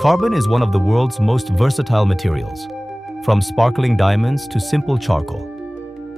Carbon is one of the world's most versatile materials, from sparkling diamonds to simple charcoal.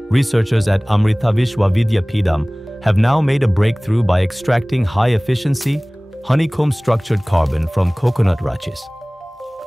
Researchers at Amrita Vishwa Vidyapeetham have now made a breakthrough by extracting high-efficiency, honeycomb-structured carbon from coconut rachis.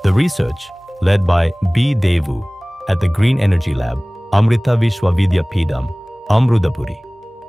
The research, led by B. Devu at the Green Energy Lab, Amrita Vishwa Vidyapeetham, Amritapuri,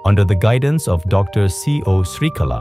under the guidance of Dr. C. O. Sreekala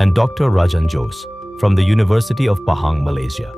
and Dr. Rajan Jose from the University of Pahang, Malaysia,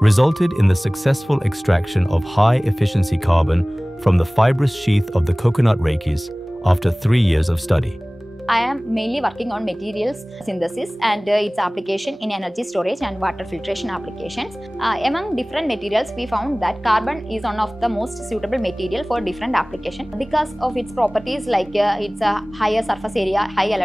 resulted in the successful extraction of high-efficiency carbon from the fibrous sheath of the coconut rachis after three years of study. I am mainly working on materials synthesis and uh, its application in energy storage and water filtration applications. Uh, among different materials, we found that carbon is one of the most suitable material for different applications because of its properties like uh, it's a higher surface area, high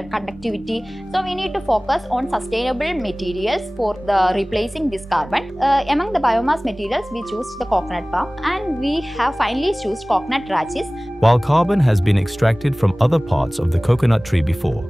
conductivity. So we need to focus on sustainable materials for the replacing this carbon. Uh, among the biomass materials, we choose the coconut palm and we have finally choose coconut rachis. While carbon has been extracted from other parts of the coconut tree before.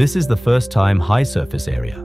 This is the first time high surface area.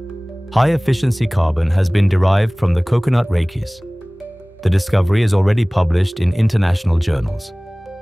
High efficiency carbon has been derived from the coconut rachis. The discovery is already published in international journals,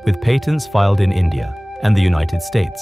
with patents filed in India and the United States.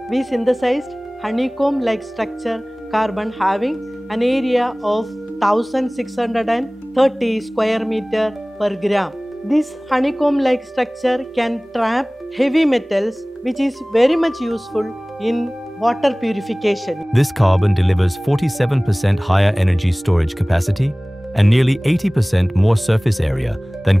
We synthesized honeycomb-like structure carbon having an area of 1630 square meter per gram. This honeycomb-like structure can trap heavy metals which is very much useful in water purification. This carbon delivers 47% higher energy storage capacity and nearly 80% more surface area than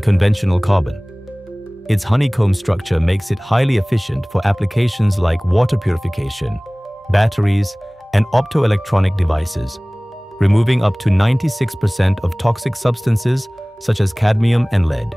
conventional carbon. Its honeycomb structure makes it highly efficient for applications like water purification, batteries, and optoelectronic devices, removing up to 96% of toxic substances such as cadmium and lead.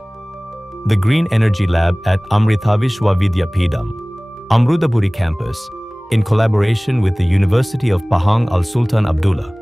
The Green Energy Lab at Amrita Vishwa Vidyapeetham, Amritapuri campus in collaboration with the University of Pahang Al Sultan Abdullah,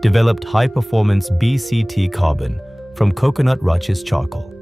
developed high-performance BCT carbon from coconut rachis charcoal.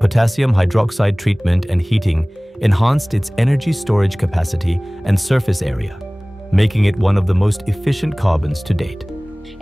Potassium hydroxide treatment and heating enhanced its energy storage capacity and surface area, making it one of the most efficient carbons to date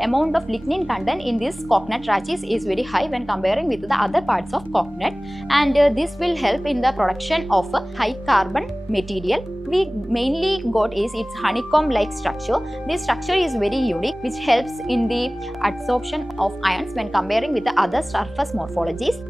amount of lignin content in this coconut rachis is very high when comparing with the other parts of coconut and uh, this will help in the production of a high carbon material we mainly got is its honeycomb like structure this structure is very unique which helps in the absorption of ions when comparing with the other surface morphologies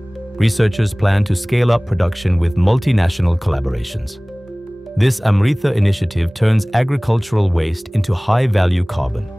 researchers plan to scale up production with multinational collaborations this Amrita initiative turns agricultural waste into high-value carbon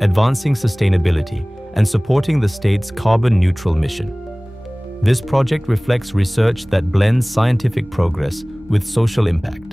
advancing sustainability, and supporting the state's carbon-neutral mission. This project reflects research that blends scientific progress with social impact.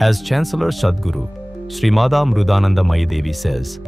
As Chancellor Satguru, Srimada Mrudananda Mayidevi says,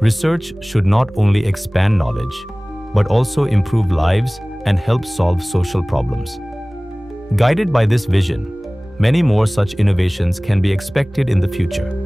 research should not only expand knowledge, but also improve lives and help solve social problems. Guided by this vision, many more such innovations can be expected in the future.